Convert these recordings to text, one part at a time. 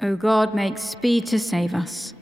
O God, make speed to save us.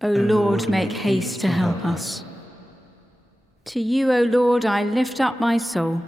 O Lord, make haste to help us. To you, O Lord, I lift up my soul.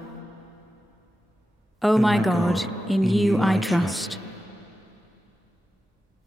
O my God, in you I trust.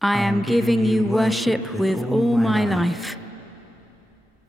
I am giving you worship with all my life.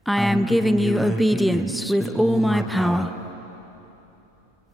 I am giving you obedience with all my power.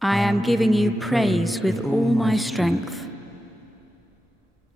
I am giving you praise with all my strength.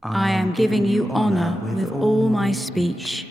I am giving you honor with all my speech.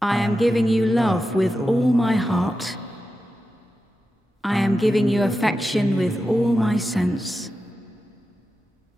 I am giving you love with all my heart. I am giving you affection with all my sense.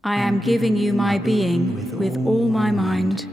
I am giving you my being with all my mind.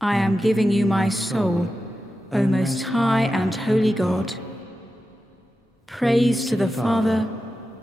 I am giving you my soul, O most high and holy God. Praise to the Father,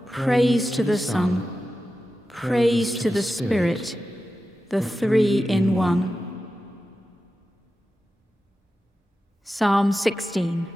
praise to the Son, praise to the Spirit, the three in one. Psalm 16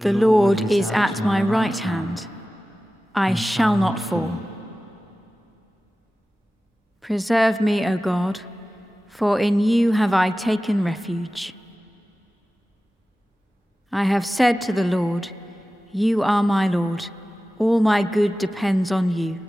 The Lord is at my right hand. I shall not fall. Preserve me, O God, for in you have I taken refuge. I have said to the Lord, You are my Lord, all my good depends on you.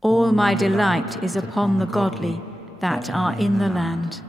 All my delight is upon the godly that are in the land,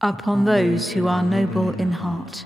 upon those who are noble in heart.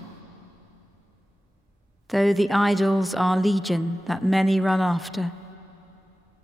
Though the idols are legion that many run after,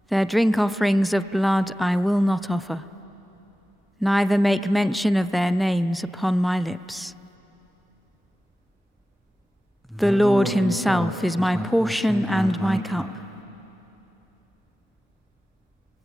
their drink offerings of blood I will not offer, neither make mention of their names upon my lips. The Lord Himself is my portion and my cup.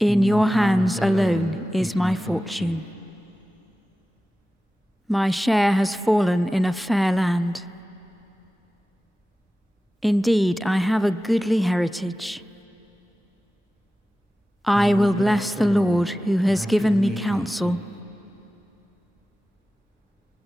In your hands alone is my fortune. My share has fallen in a fair land. Indeed, I have a goodly heritage. I will bless the Lord who has given me counsel.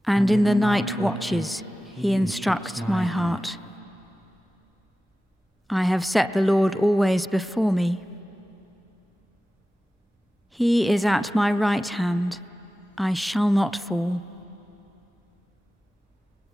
And in the night watches he instructs my heart. I have set the Lord always before me. He is at my right hand, I shall not fall.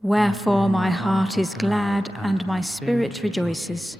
Wherefore my heart is glad and my spirit rejoices.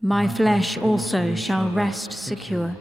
My flesh also shall rest secure.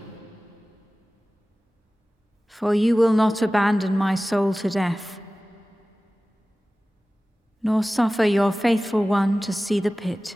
For you will not abandon my soul to death, nor suffer your faithful one to see the pit.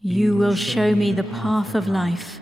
You will show me the path of life.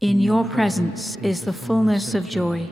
In your presence is the fullness of joy.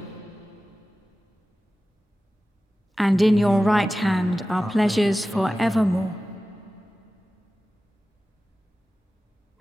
And in your right hand are pleasures for evermore.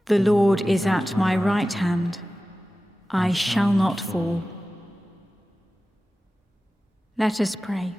The Lord is at my right hand. I shall not fall. Let us pray.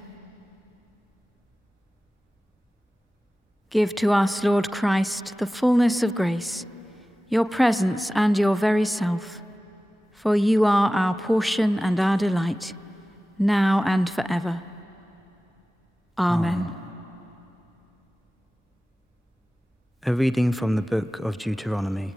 Give to us, Lord Christ, the fullness of grace, your presence and your very self for you are our portion and our delight, now and forever. Amen. A reading from the book of Deuteronomy.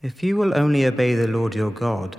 If you will only obey the Lord your God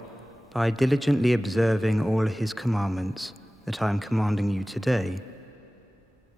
by diligently observing all his commandments that I am commanding you today,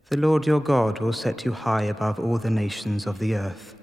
the Lord your God will set you high above all the nations of the earth.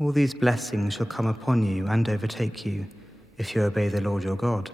All these blessings shall come upon you and overtake you, if you obey the Lord your God.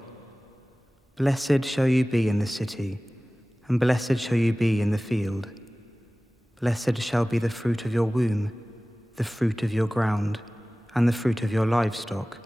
Blessed shall you be in the city, and blessed shall you be in the field. Blessed shall be the fruit of your womb, the fruit of your ground, and the fruit of your livestock,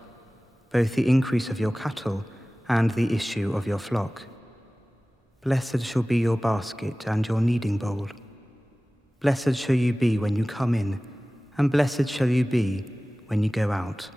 both the increase of your cattle and the issue of your flock. Blessed shall be your basket and your kneading bowl. Blessed shall you be when you come in and blessed shall you be when you go out.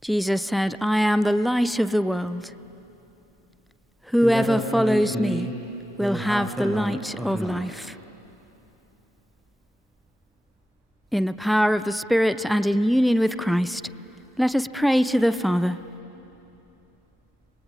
Jesus said, I am the light of the world. Whoever follows me will have the light of life. In the power of the Spirit and in union with Christ, let us pray to the Father.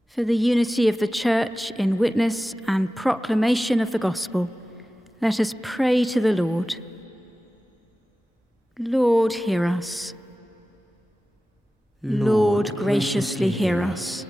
For the unity of the Church in witness and proclamation of the gospel, let us pray to the Lord. Lord, hear us. Lord, graciously hear us.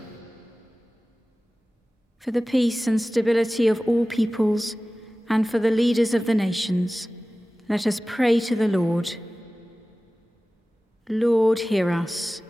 For the peace and stability of all peoples, and for the leaders of the nations, let us pray to the Lord. Lord, hear us.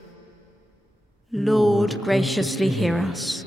Lord, graciously hear us.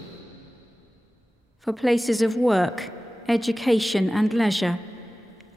For places of work, education, and leisure,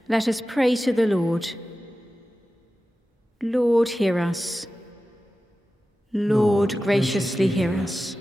let us pray to the Lord. Lord, hear us. Lord, graciously hear us.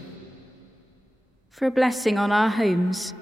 For a blessing on our homes,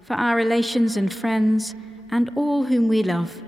for our relations and friends, and all whom we love,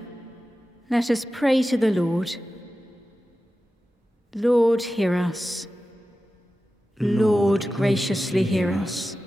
let us pray to the Lord. Lord, hear us. Lord, graciously hear us.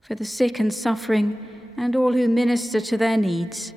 For the sick and suffering, and all who minister to their needs,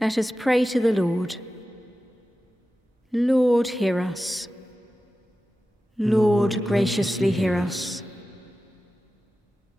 let us pray to the Lord. Lord, hear us. Lord, graciously hear us.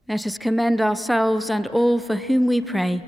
Let us commend ourselves and all for whom we pray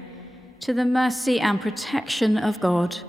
to the mercy and protection of God.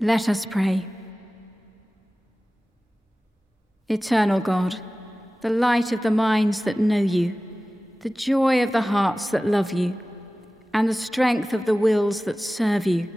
Let us pray. Eternal God, the light of the minds that know you, the joy of the hearts that love you, and the strength of the wills that serve you.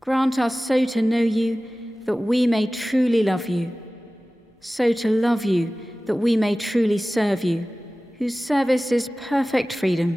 Grant us so to know you that we may truly love you, so to love you that we may truly serve you, whose service is perfect freedom.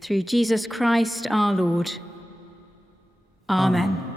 Through Jesus Christ our Lord. Amen. Amen.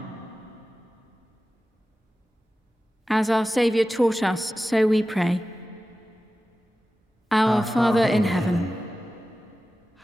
As our Saviour taught us, so we pray. Our Father in heaven,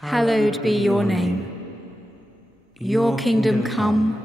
hallowed be your name. Your kingdom come,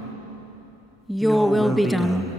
your will be done,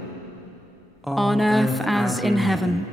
on earth as in heaven.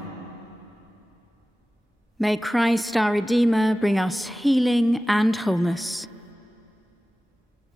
May Christ our Redeemer bring us healing and wholeness.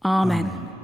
Amen.